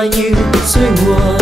như suối nguồn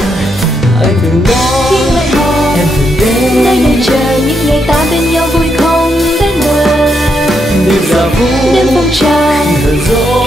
anh từng đó tiếng lại hò em từng đến. nơi đầy chờ những ngày ta bên nhau vui không đến bờ đêm là vũ đêm phong trào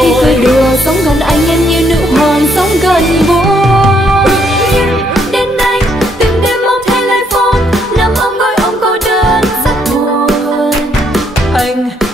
khi cười đùa sống gần anh em như nữ hoàng sống gần buồn.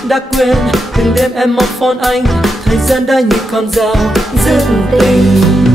Đã quên từng đêm em mong phone anh thời gian đã như con dao dứt tình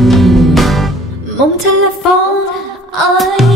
mong telephone anh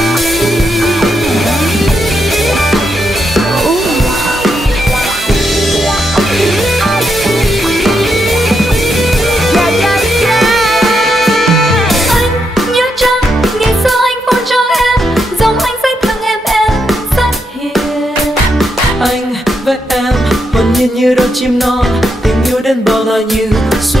anh với em. Hồn nhiên như đôi chim non tình yêu đến bao la như suối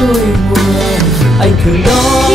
nguồn anh thường đó khi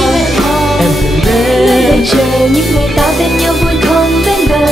em đây đến chờ những ngày ta bên nhau vui không bên bờ.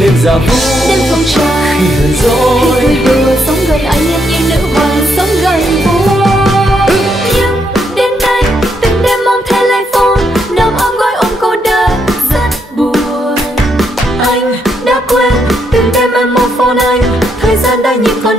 Đêm giờ vui đêm phong trào khi hờn khi dỗi. cười đùa sống gần anh em như nữ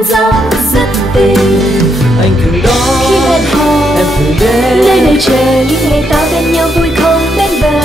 dao rất tình. Anh thường đó khi hẹn hò em thường nơi đến đây chờ những ngày ta bên nhau vui không bên bờ.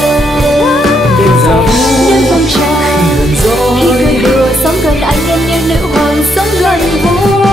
Đêm giờ vui đêm phong trào hờn khi dỗi cười đùa sống gần anh em như nữ hoàng sống gần vua.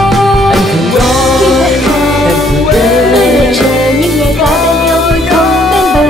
Anh thường đó khi em thường nơi chờ những ngày ta bên nhau vui không bên bờ.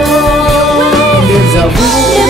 Đêm vui đêm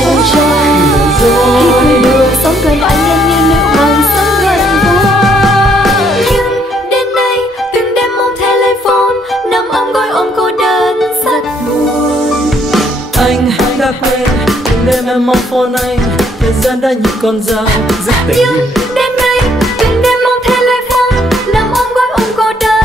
em mong phone này thời gian đã như con dao. Rất tình nhưng đêm nay từng đêm mong theo lời phong nằm ôm gói ôm cô đơn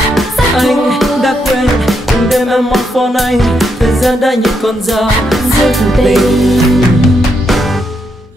anh đã quên từng đêm em mong phone này thời gian đã như con dao. Rất tình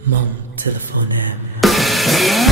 mong telephone em.